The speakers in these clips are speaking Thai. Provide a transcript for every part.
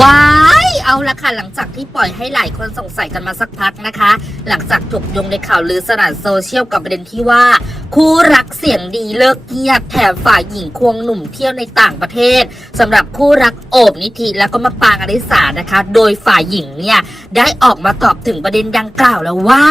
ว้าย เอาละค่ะหลังจากที่ปล่อยให้หลายคนสงสัยกันมาสักพักนะคะ หลังจากถูกยงในข่าวลือสนั่นโซเชียลกับประเด็นที่ว่า คู่รักเสียงดีเลิกเงียบแถมฝ่ายหญิงควงหนุ่มเที่ยวในต่างประเทศสำหรับคู่รักโอบนิธิแล้วก็มาปางอริสานะคะ โดยฝ่ายหญิงเนี่ยได้ออกมาตอบถึงประเด็นดังกล่าวแล้วว่า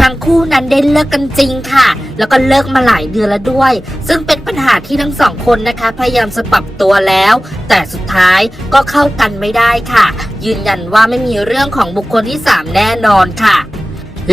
ทั้งคู่นั้นได้เลิกกันจริงค่ะ แล้วก็เลิกมาหลายเดือนแล้วด้วย ซึ่งเป็นปัญหาที่ทั้งสองคนนะคะ พยายามจะปรับตัวแล้ว แต่สุดท้ายก็เข้ากันไม่ได้ค่ะ ยืนยันว่าไม่มีเรื่องของบุคคลที่ 3 แน่นอนค่ะ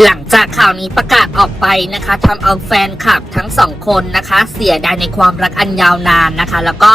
หลังจากข่าวนี้ประกาศออกไปนะคะทำเอาแฟนคลับทั้งสองคนนะคะ เสียดายในความรักอันยาวนานนะคะ แล้วก็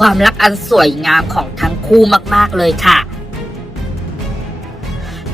ความรักอันสวยงามของทั้งคู่มาก ๆ เลยค่ะ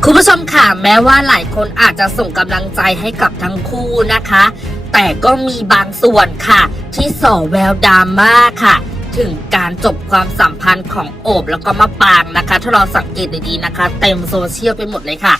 คุณผู้ชมค่ะแม้ว่าหลายคนอาจจะส่งกำลังใจให้กับทั้งคู่นะคะ แต่ก็มีบางส่วนค่ะ ที่ส่อแววดราม่าค่ะ ถึงการจบความสัมพันธ์ของโอบแล้วก็มะปางนะคะ ถ้าเราสังเกตดีๆนะคะ เต็มโซเชียลไปหมดเลยค่ะ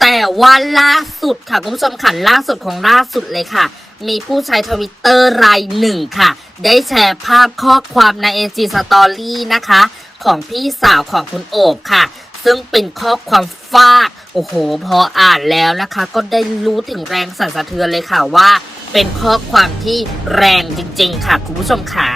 แต่ว่าล่าสุดค่ะคุณผู้ชมค่ะล่าสุดของล่าสุดเลยค่ะมีผู้ใช้ทวิตเตอร์รายหนึ่งค่ะ ได้แชร์ภาพข้อความใน AG Story นะคะ ของพี่สาวของคุณโอบค่ะ ซึ่งเป็นข้อความฟาด โอ้โห พออ่านแล้วนะคะ ก็ได้รู้ถึงแรงสั่นสะเทือนเลยค่ะว่า เป็นข้อความที่แรงจริงๆค่ะ คุณผู้ชมขา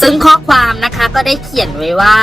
ซึ่งข้อความนะคะก็ได้เขียนไว้ว่า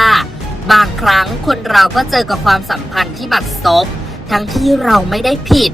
บางครั้งคนเราก็เจอกับความสัมพันธ์ที่บัดซบทั้งที่เราไม่ได้ผิด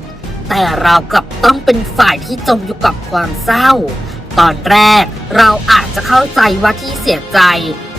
แต่เรากลับต้องเป็นฝ่ายที่จมอยู่กับความเศร้า ตอนแรกเราอาจจะเข้าใจว่าที่เสียใจ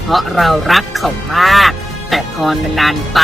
เพราะเรารักเขามาก แต่พอนานๆไป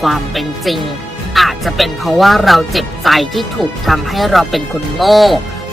ความเป็นจริง อาจจะเป็นเพราะว่าเราเจ็บใจที่ถูกทำให้เราเป็นคนโง่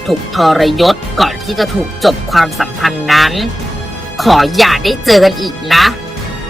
ถูกทรยศก่อนที่จะถูกจบความสัมพันธ์นั้น ขออย่าได้เจอกันอีกนะ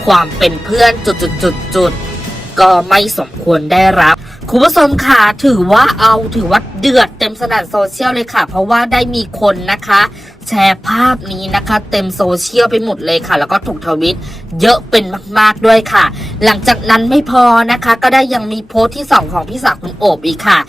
ความเป็นเพื่อนจุดๆๆก็ไม่สมควรได้รับ คุณผู้ชมค่ะถือว่าเอาถือว่าเดือดเต็มสนั่นโซเชียลเลยค่ะ เพราะว่าได้มีคนนะคะ แชร์ภาพนี้นะคะ เต็มโซเชียลไปหมดเลยค่ะ แล้วก็ถูกทวิตเยอะเป็นมาก ๆด้วยค่ะ หลังจากนั้นไม่พอนะคะ ก็ได้ยังมีโพสต์ที่สองของพี่สาวคุณโอบอีกค่ะ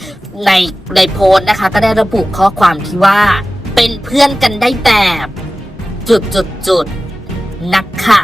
ในในโพสต์นะคะ ก็ได้ระบุข้อความที่ว่า เป็นเพื่อนกันได้แบบ จุดจุดจุดนะคะ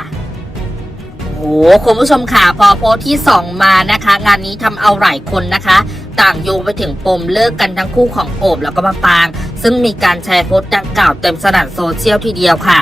โอ้โหคุณผู้ชมค่ะพอโพสที่ 2 มานะคะ งานนี้ทำเอาหลายคนนะคะ ต่างโยงไปถึงปมเลิกกันทั้งคู่ของโอบแล้วก็มาปาง ซึ่งมีการแชร์โพสต์ดังกล่าวเต็มสนั่นโซเชียลทีเดียวค่ะ